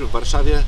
jesteśmy w Warszawie.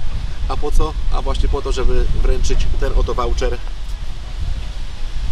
A po co? A właśnie po to, żeby wręczyć ten oto voucher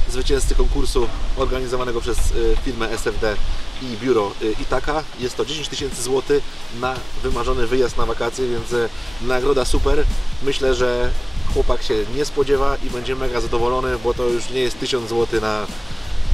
zwycięzcy konkursu organizowanego przez y, firmę SFD i biuro y, Itaka. Jest to 10 tysięcy złotych na wymarzony wyjazd na wakacje, więc y, nagroda super. Myślę, że chłopak się nie spodziewa i będzie mega zadowolony, bo to już nie jest 1000 zł na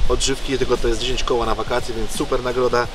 odżywki, tylko to jest 10 koła na wakacje, więc super nagroda.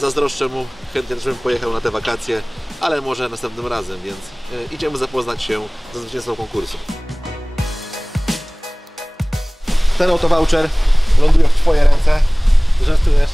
Zazdroszczę mu, chętnie też bym pojechał na te wakacje, ale może następnym razem, więc y, idziemy zapoznać się ze zwycięzcą konkursu. Ten oto voucher ląduje w Twoje ręce. Żartujesz?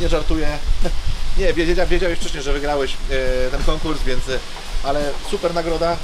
Nie żartuję. Nie, wiedzia, wiedziałeś wcześniej, że wygrałeś e, ten konkurs, więc e, ale super nagroda. E,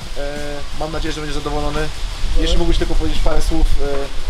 mam nadzieję, że będziesz zadowolony. Jeśli mógłbyś tylko powiedzieć parę słów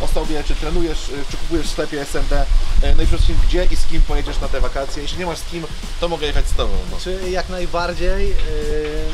e, o sobie, czy trenujesz, e, czy kupujesz w sklepie SMD, e, no i przede wszystkim gdzie i z kim pojedziesz na te wakacje. Jeśli nie masz z kim, to mogę jechać z Tobą. No. Czy jak najbardziej?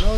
No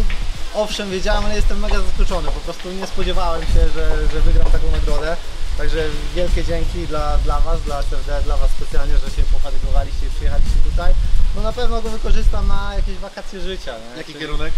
owszem wiedziałem, ale jestem mega zaskoczony. Po prostu nie spodziewałem się, że, że wygram taką nagrodę. Także wielkie dzięki dla, dla Was, dla SFD, dla Was specjalnie, że się pofatygowaliście i przyjechaliście tutaj. No na pewno go wykorzystam na jakieś wakacje życia. Nie? Jaki Czyli kierunek?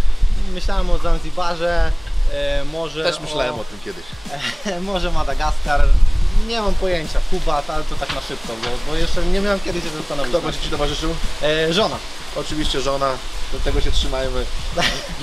Myślałem o Zanzibarze, e, może Też myślałem o, o tym kiedyś. może Madagaskar. Nie mam pojęcia, Kuba, ale to tak na szybko, bo, bo jeszcze nie miałem kiedy się zastanowić. Kto będzie Ci towarzyszył? E, żona. Oczywiście żona, tego się trzymajmy,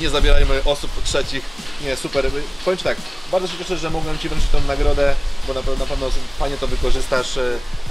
nie zabierajmy osób trzecich. Nie, super. Powiem Ci tak, bardzo się cieszę, że mogłem Ci wręczyć tę nagrodę, bo na pewno, na pewno fajnie to wykorzystasz.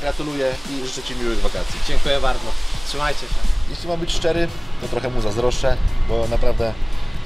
Gratuluję i życzę Ci miłych wakacji. Dziękuję bardzo. Trzymajcie się. Jeśli mam być szczery, to trochę mu zazdroszczę, bo naprawdę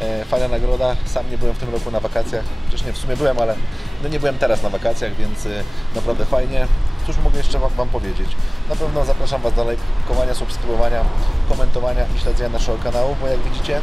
e, fajna nagroda. Sam nie byłem w tym roku na wakacjach, chociaż nie, w sumie byłem, ale no nie byłem teraz na wakacjach, więc e, naprawdę fajnie. Cóż mogę jeszcze wam, wam powiedzieć? Na pewno zapraszam Was do lajkowania, subskrybowania, komentowania i śledzenia naszego kanału, bo jak widzicie,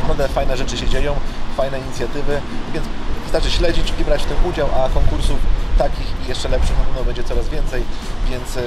naprawdę fajne rzeczy się dzieją, fajne inicjatywy, więc wystarczy śledzić i brać w tym udział, a konkursów takich i jeszcze lepszych na pewno będzie coraz więcej, więc e,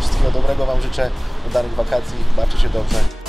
wszystkiego dobrego Wam życzę, udanych wakacji, bawcie się dobrze.